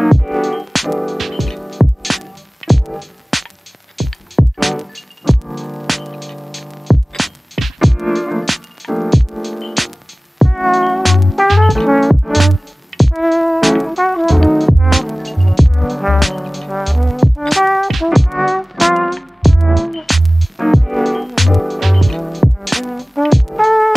Bye.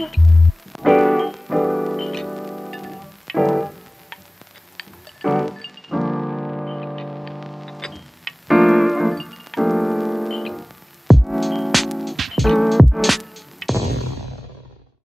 Bye.